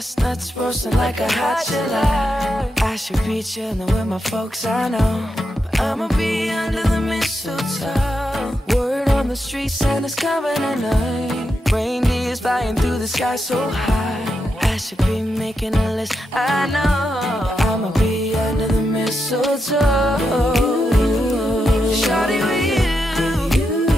Chestnuts roasting like a hot July. I should be chilling with my folks, I know. But I'ma be under the mistletoe. Word on the street, Santa's coming tonight. Reindeer's flying through the sky so high. I should be making a list, I know.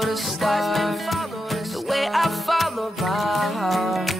Follow the star. The way I follow my heart.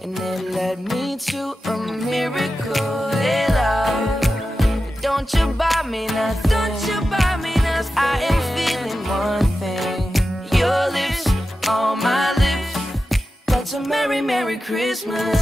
And it led me to a miracle. Hey, love. Don't you buy me nothing. Don't you buy me nothing. I am feeling one thing. Your lips on my lips. That's a merry, merry Christmas.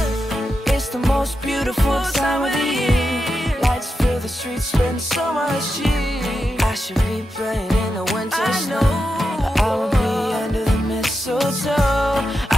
It's the most beautiful time of the year. Lights fill the streets, spend so much cheer. I should be playing in the winter I snow. Know. I will be under the mistletoe.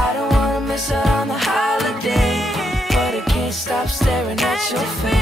I don't wanna miss out on the holiday, but I can't stop staring at your face.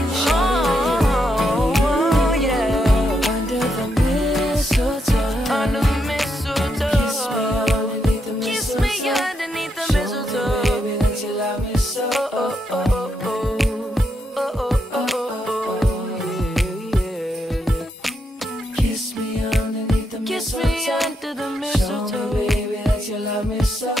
mesa.